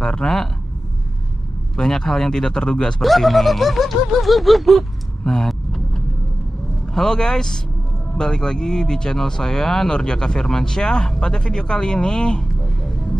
karena banyak hal yang tidak terduga seperti ini. Nah, halo guys, balik lagi di channel saya Nurjaka Firmansyah. Pada video kali ini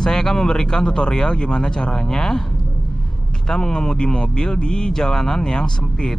saya akan memberikan tutorial gimana caranya kita mengemudi mobil di jalanan yang sempit.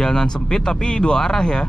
Jalanan sempit tapi dua arah ya.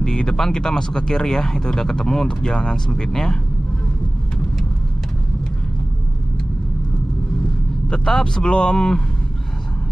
Di depan kita masuk ke kiri ya, itu udah ketemu untuk jalanan sempitnya. Tetap sebelum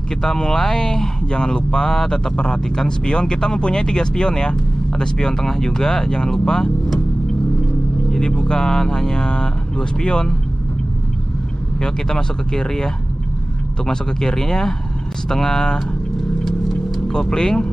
kita mulai jangan lupa tetap perhatikan spion. Kita mempunyai tiga spion ya. Ada spion tengah juga, jangan lupa. Jadi bukan hanya dua spion. Yuk kita masuk ke kiri ya. Untuk masuk ke kirinya setengah kopling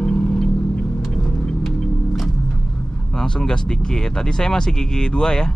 langsung gas dikit tadi saya masih gigi dua ya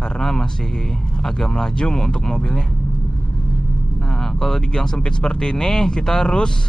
karena masih agak melaju untuk mobilnya kalau di gang sempit seperti ini kita harus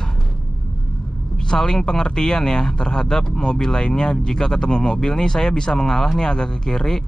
saling pengertian ya terhadap mobil lainnya. Jika ketemu mobil nih saya bisa mengalah nih agak ke kiri.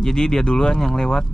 Jadi dia duluan yang lewat.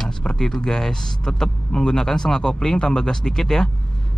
Nah seperti itu guys. Tetap menggunakan setengah kopling tambah gas dikit ya.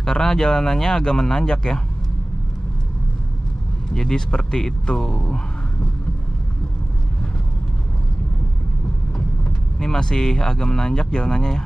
Karena jalanannya agak menanjak ya. Jadi seperti itu. Ini masih agak menanjak jalanannya ya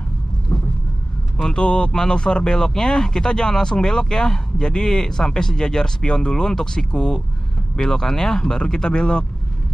untuk manuver beloknya kita jangan langsung belok ya. Jadi sampai sejajar spion dulu untuk siku belokannya baru kita belok.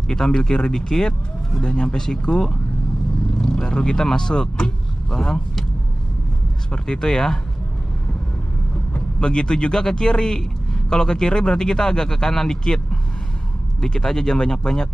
Kita ambil kiri dikit udah nyampe siku baru kita masuk. Bang seperti itu ya. Begitu juga ke kiri. Kalau ke kiri berarti kita agak ke kanan dikit. Dikit aja jangan banyak-banyak.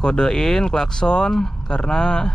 Kodein klakson karena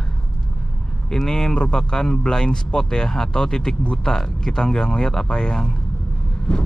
ini merupakan blind spot ya atau titik buta. Kita nggak ngeliat apa yang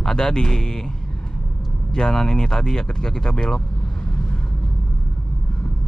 ada di jalanan ini tadi ya ketika kita belok.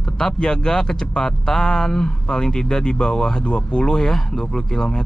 Tetap jaga kecepatan paling tidak di bawah 20 ya 20 km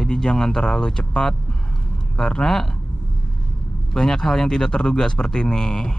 jadi jangan terlalu cepat karena banyak hal yang tidak terduga seperti ini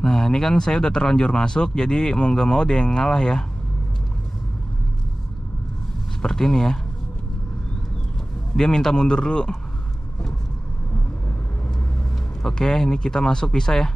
nah ini kan saya udah terlanjur masuk jadi mau nggak mau dia yang ngalah ya. Seperti ini ya. Dia minta mundur dulu. Oke ini kita masuk bisa ya?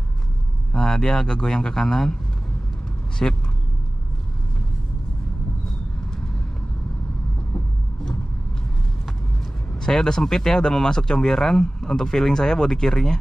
Nah dia agak goyang ke kanan. Sip. Saya udah sempit ya udah mau masuk comberan untuk feeling saya bodi kirinya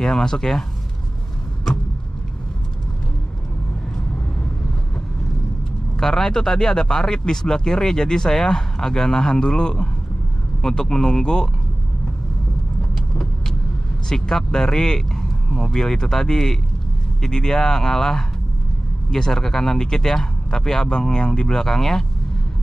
ya masuk ya. Karena itu tadi ada parit di sebelah kiri jadi saya agak nahan dulu untuk menunggu sikap dari mobil itu tadi. Jadi dia ngalah geser ke kanan dikit ya. Tapi abang yang di belakangnya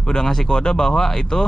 udah ngasih kode bahwa itu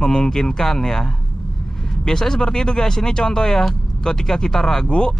memungkinkan ya. Biasanya seperti itu guys. Ini contoh ya ketika kita ragu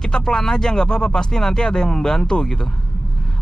kita pelan aja nggak apa-apa pasti nanti ada yang membantu gitu.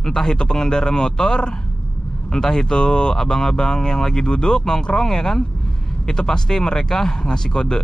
Entah itu pengendara motor entah itu abang-abang yang lagi duduk nongkrong ya kan? Itu pasti mereka ngasih kode.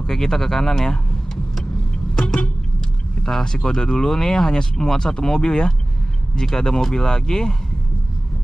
Oke kita ke kanan ya. Kita kasih kode dulu nih hanya muat satu mobil ya. Jika ada mobil lagi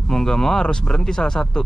mau nggak mau harus berhenti salah satu.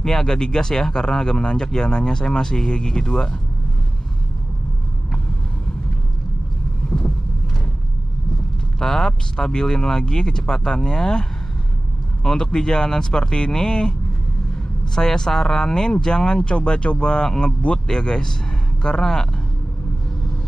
Ini agak digas ya karena agak menanjak jalanannya. Saya masih gigi dua tetap stabilin lagi kecepatannya. Untuk di jalanan seperti ini saya saranin jangan coba-coba ngebut ya guys. Karena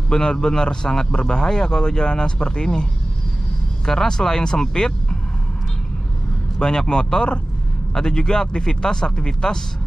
benar-benar sangat berbahaya kalau jalanan seperti ini. Karena selain sempit banyak motor ada juga aktivitas-aktivitas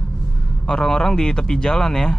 orang-orang di tepi jalan ya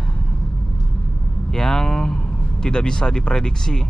yang tidak bisa diprediksi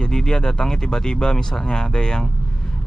jadi dia datangnya tiba-tiba misalnya ada yang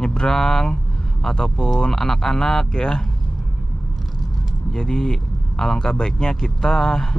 nyebrang ataupun anak-anak ya. Jadi alangkah baiknya kita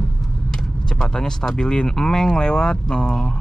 kecepatannya stabilin. Emeng lewat. No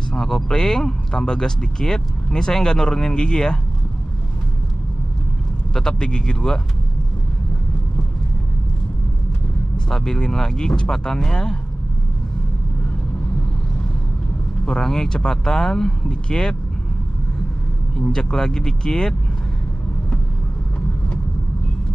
setengah kopling tambah gas dikit. Ini saya nggak nurunin gigi ya. Tetap di gigi dua. Stabilin lagi kecepatannya kurangi kecepatan dikit. Injek lagi dikit.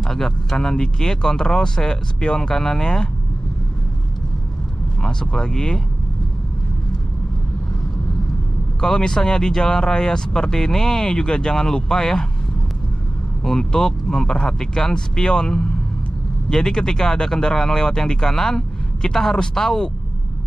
Agak kanan dikit kontrol spion kanannya. Masuk lagi. Kalau misalnya di jalan raya seperti ini juga jangan lupa ya untuk memperhatikan spion. Jadi ketika ada kendaraan lewat yang di kanan, kita harus tahu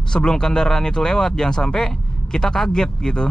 sebelum kendaraan itu lewat, jangan sampai kita kaget gitu.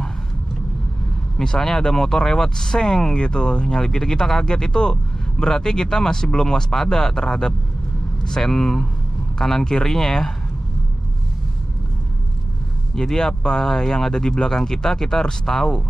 Misalnya ada motor lewat seng gitu, nyalip kita kita kaget. Itu berarti kita masih belum waspada terhadap sen kanan kirinya ya. Jadi apa yang ada di belakang kita kita harus tahu.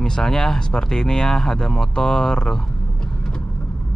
Misalnya seperti ini ya ada motor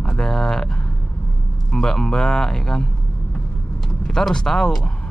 ada mbak-mbak ya kan? Kita harus tahu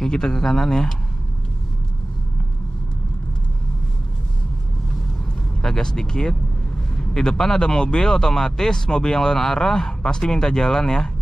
Oke kita ke kanan ya. Kita gas dikit di depan ada mobil otomatis mobil yang lain arah pasti minta jalan ya.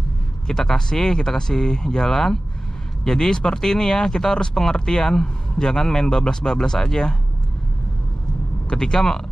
Kita kasih kita kasih jalan. Jadi seperti ini ya kita harus pengertian. Jangan main bablas-bablas aja. Ketika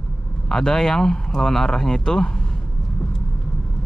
ada yang lawan arahnya itu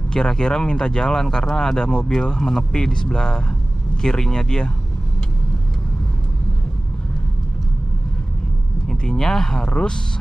kira-kira minta jalan karena ada mobil menepi di sebelah kirinya dia intinya harus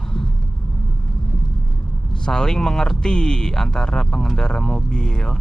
saling mengerti antara pengendara mobil.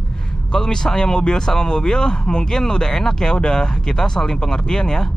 Kalau misalnya mobil sama mobil mungkin udah enak ya udah kita saling pengertian ya.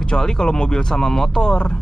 Kecuali kalau mobil sama motor.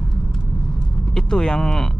Itu yang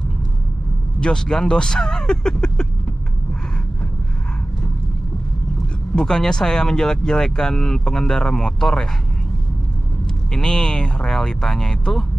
jos gandos. Bukannya saya menjelek-jelekan pengendara motor ya. Ini realitanya itu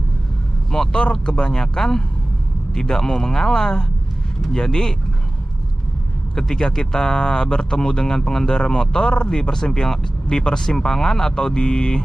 motor kebanyakan tidak mau mengalah. Jadi ketika kita bertemu dengan pengendara motor di persimpang di persimpangan atau di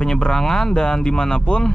penyeberangan dan di mana pun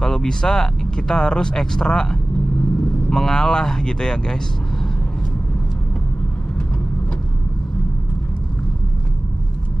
kalau bisa kita harus ekstra mengalah gitu ya guys.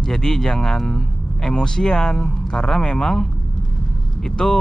Jadi jangan emosian karena memang itu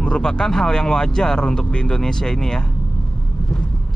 merupakan hal yang wajar untuk di Indonesia ini ya.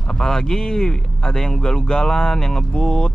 Apalagi ada yang ugal-ugalan yang ngebut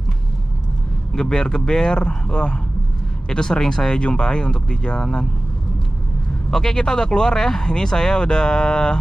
geber-geber wah itu sering saya jumpai untuk di jalanan. Oke kita udah keluar ya. Ini saya udah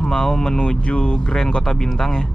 mau menuju Grand Kota Bintang ya.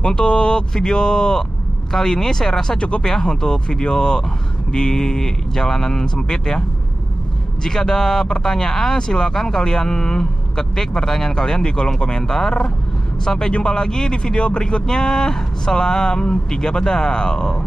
Untuk video kali ini saya rasa cukup ya untuk video di jalanan sempit ya jika ada pertanyaan silahkan kalian ketik pertanyaan kalian di kolom komentar Sampai jumpa lagi di video berikutnya. Salam tiga pedal.